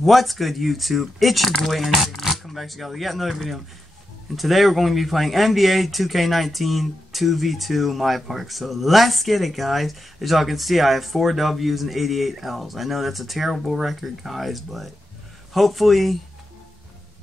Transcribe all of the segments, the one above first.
What's good, YouTube? It's your boy Anthony. Welcome back to with yet another video. And today we're going to be playing NBA 2K19 2v2 My Park. So let's get it, guys. As y'all can see, I have 4 W's and 88 L's. I know that's a terrible record, guys, but hopefully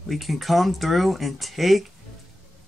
we can come through and take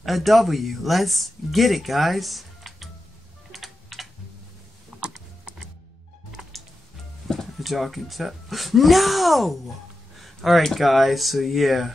a W. Let's get it, guys. As y'all can tell. No! Alright, guys, so yeah.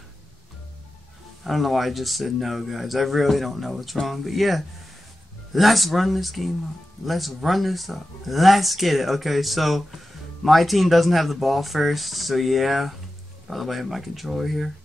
I don't know why I just said no, guys. I really don't know what's wrong, but yeah. Let's run this game up. Let's run this up. Let's get it. Okay, so my team doesn't have the ball first, so yeah. By the way, I have my controller here.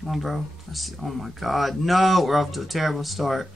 Come on, bro. Let's see. Oh my god. No, we're off to a terrible start.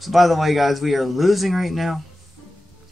So by the way, guys, we are losing right now.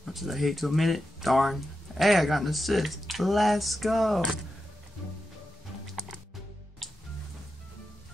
Much as I hate to admit it. Darn. Hey, I got an assist. Let's go.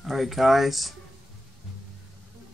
Alright, guys.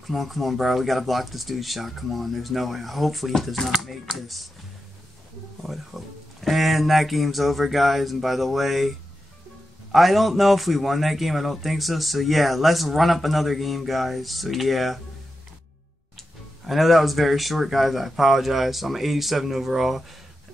Come on, come on, bro. We gotta block this dude's shot. Come on. There's no way. Hopefully he does not make this. I would hope. And that game's over, guys. And by the way, I don't know if we won that game. I don't think so. So, yeah, let's run up another game, guys. So, yeah. I know that was very short, guys. I apologize. I'm 87 overall.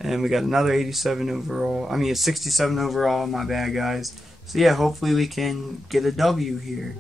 And we got another 87 overall. I mean, a 67 overall. My bad, guys. So yeah, hopefully we can get a W here.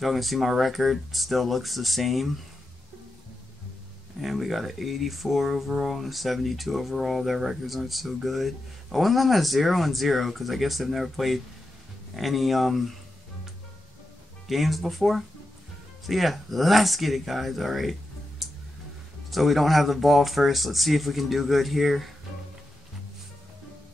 Y'all can see my record still looks the same. And we got an 84 overall and a 72 overall. Their records aren't so good. One of them has 0 and 0 because I guess they've never played any um games before. So yeah, let's get it guys. Alright. So we don't have the ball first. Let's see if we can do good here.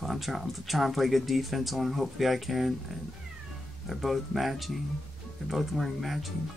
I'm trying, I'm trying to play good defense on. Hopefully I can. And they're both matching. They're both wearing matching.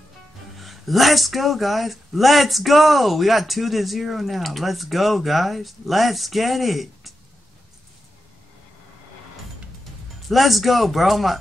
Let's go, guys. Let's go. We got 2 to 0 now. Let's go, guys. Let's get it. Let's go, bro. My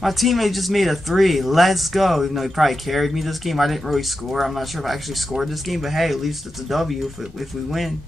my teammate just made a three. Let's go. Even though he probably carried me this game, I didn't really score. I'm not sure if I actually scored this game, but hey, at least it's a W if, it, if we win.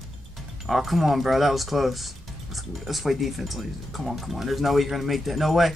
Oh, come on, bro. That was close. Let's, let's play defense. Come on, come on. There's no way you're going to make that. No way.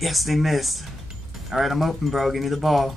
Yes, they missed. Alright, I'm open, bro. Give me the ball.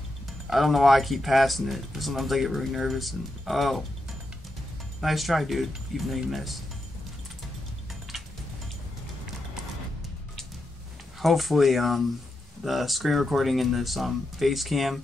I don't know why I keep passing it. Sometimes I get really nervous. and Oh. Nice try, dude. Even though you missed. Hopefully um, the screen recording in this um, face cam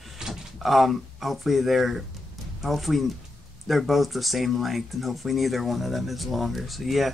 um, hopefully they're hopefully they're both the same length and hopefully neither one of them is longer. So yeah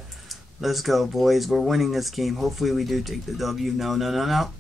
let's go boys. We're winning this game. Hopefully we do take the W. No no no no.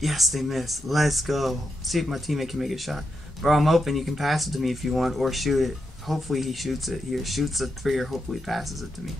Yes they missed let's go. See if my teammate can make a shot. Bro I'm open. You can pass it to me if you want or shoot it. Hopefully he shoots it here. Shoots a three or hopefully passes it to me.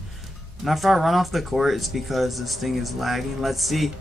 Now if I run off the court it's because this thing is lagging. Let's see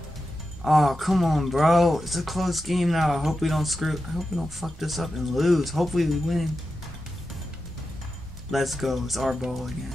Oh, come on, bro. It's a close game now. I hope we don't screw... I hope we don't fuck this up and lose. Hopefully we win. Let's go. It's our ball again.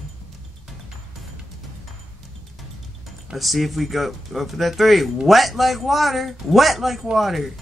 Let's see if we go, go for that three. Wet like water. Wet like water.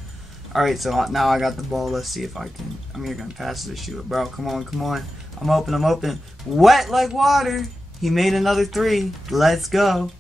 Alright, so now I got the ball. Let's see if I can... I'm here going to pass it to shoot it. Bro, come on, come on. I'm open, I'm open. Wet like water. He made another three. Let's go.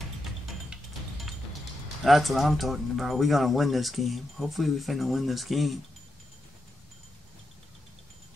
That's what I'm talking about. We're gonna win this game. Hopefully we finna win this game.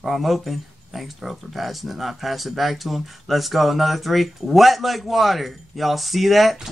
Bro, I'm open. Thanks, bro, for passing it. I pass it back to him. Let's go. Another three. Wet like water. Y'all see that?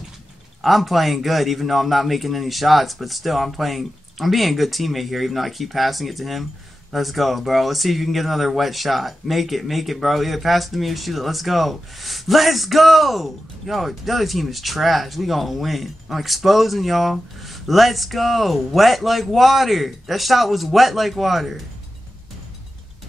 I'm playing good, even though I'm not making any shots. But still, I'm playing. I'm being a good teammate here, even though I keep passing it to him. Let's go, bro. Let's see if you can get another wet shot. Make it, make it, bro. Either pass it to me or shoot it. Let's go. Let's go! Yo, the other team is trash. We gonna win. I'm exposing y'all. Let's go. Wet like water. That shot was wet like water.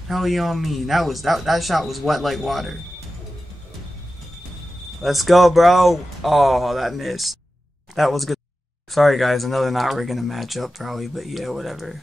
Hell y'all mean? That was that that shot was wet like water. Let's go, bro. Oh, that missed. That was good. Sorry guys, I know they're not really gonna match up probably, but yeah, whatever.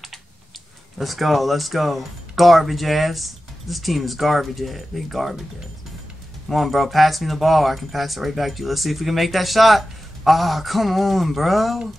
Let's go, let's go. Garbage ass. This team is garbage ass. They garbage ass. Come on, bro. Pass me the ball. I can pass it right back to you. Let's see if we can make that shot. Ah, oh, come on, bro.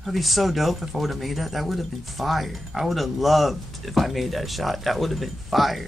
That'd be so dope if I would have made that. That would have been fire. I would have loved if I made that shot. That would have been fire.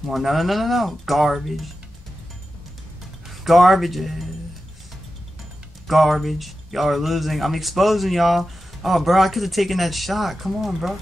Come on, no, no, no, no, no. Garbage. Garbages. Garbage. Y'all are losing. I'm exposing y'all. Oh, bro, I could have taken that shot. Come on, bro.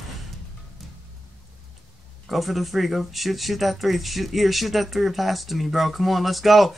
Go for the free. Go shoot, shoot that three. Shoot here. Shoot that three or pass to me, bro. Come on, let's go.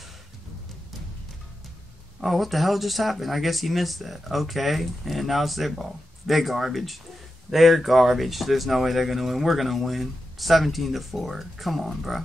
Oh, what the hell just happened? I guess he missed that. Okay, and now it's their ball. They're garbage. They're garbage. There's no way they're gonna win. We're gonna win. 17 to four. Come on, bro.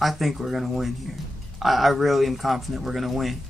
I think we're gonna win here. I, I really am confident we're gonna win.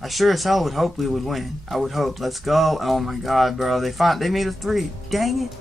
I sure as hell would hope we would win. I would hope. Let's go. Oh my god, bro. They find they made a three. Dang it.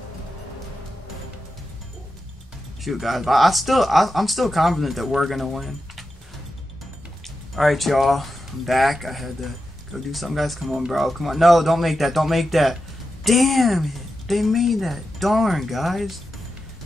Shoot, guys. I, I still I, I'm still confident that we're gonna win. All right, y'all. I'm back. I had to go do something, guys. Come on, bro. Come on. No, don't make that. Don't make that. Damn it. They made that. Darn, guys.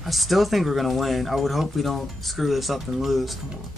I still think we're gonna win. I would hope we don't screw this up and lose. Come on.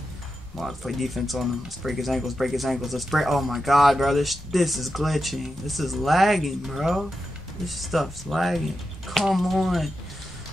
On, let's play defense on him. Let's break his ankles, break his ankles. Let's break. Oh my god, bro. This this is glitching. This is lagging, bro. This stuff's lagging. Come on.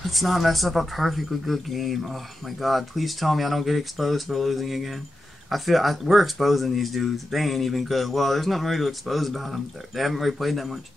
Let's not mess up a perfectly good game. Oh my god. Please tell me I don't get exposed for losing again. I feel I, we're exposing these dudes. They ain't even good. Well, there's nothing really to expose about them. They're, they have not really played that much.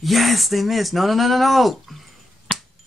Yes, they missed. No, no, no, no, no.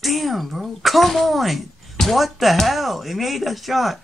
Damn, bro. Come on. What the hell? He made that shot.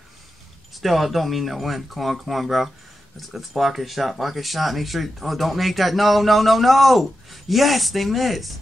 Still, I don't mean to win. Come on, come on, bro. Let's, let's block his shot. Block his shot. Make sure. Oh, don't make that. No, no, no, no. Yes, they missed.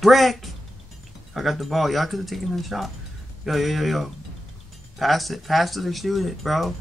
Brick. I got the ball. Y'all could have taken that shot. Yo, yo, yo, yo. Pass it. Pass it or shoot it, bro.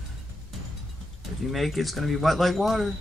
If you make it, it's going to be wet like water.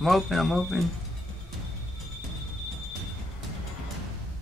I'm open. I'm open.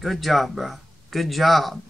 Good job, bro. Good job.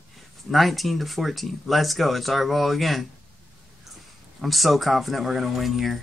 19 to 14. Let's go. It's our ball again. I'm so confident we're going to win here.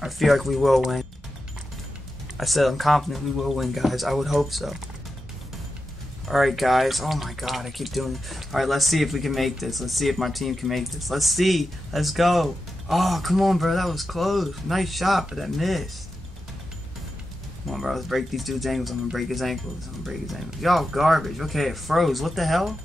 I feel like we will win. I said I'm confident we will win, guys. I would hope so. Alright, guys. Oh my god, I keep doing. Alright, let's see if we can make this. Let's see if my team can make this. Let's see. Let's go. Oh, come on, bro. That was close. Nice shot, but that missed. Come on, bro. Let's break these dude's ankles. I'm gonna break his ankles. I'm gonna break his ankles. Y'all garbage. Okay, it froze. What the hell?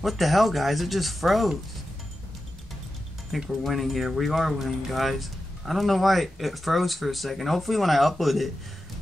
What the hell, guys? It just froze. I think we're winning here. We are winning, guys. I don't know why it froze for a second. Hopefully when I upload it,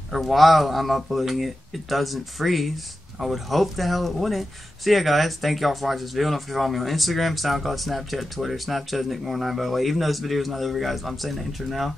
or while I'm uploading it, it doesn't freeze. I would hope the hell it wouldn't. So yeah, guys, thank y'all for watching this video. Don't forget to follow me on Instagram, SoundCloud, Snapchat, Twitter. Snapchat is Nick Moore 9 by the way. Even though this video is not over, guys, I'm saying the intro now.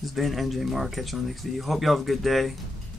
This has been NJ Moore. Catch you on the next video. Hope y'all have a good day.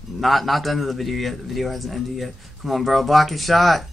Not not the end of the video yet. The video hasn't ended yet. Come on, bro. Block his shot.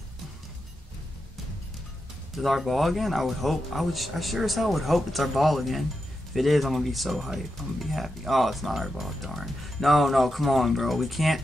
Is our ball again? I would hope. I would. I sure as hell would hope it's our ball again. If it is, I'm gonna be so hyped. I'm gonna be happy. Oh, it's not our ball. Darn. No, no. Come on, bro. We can't.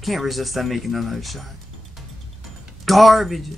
Can't resist them making another shot. Garbage.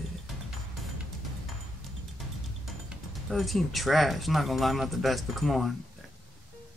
The other team trash. I'm not gonna lie. I'm not the best, but come on.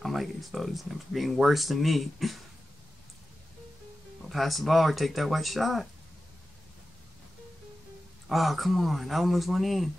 I might get exposed them for being worse than me. I'll pass the ball or take that white shot. Oh, come on. I almost went in.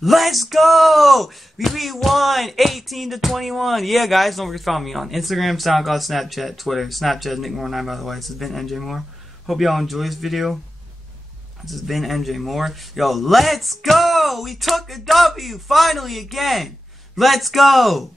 Let's go! We won, 18 to 21. Yeah, guys, don't forget to follow me on Instagram, SoundCloud, Snapchat, Twitter. Snapchat Nick Moore 9, by the way. This has been NJ Moore. Hope y'all enjoy this video. This has been NJ Moore. Yo, let's go! We took a W, finally, again. Let's go!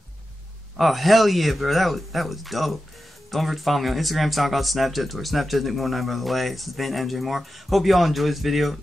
Oh, hell yeah, bro. That was, that was dope. Don't forget to follow me on Instagram, SoundCloud, Snapchat, Twitter. Snapchat Nick Moore 9, by the way. This has been NJ Moore. Hope y'all enjoy this video.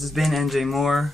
This has been NJ Moore.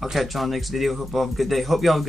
I'll catch y'all next video. Hope y'all have a good day. Hope y'all have a good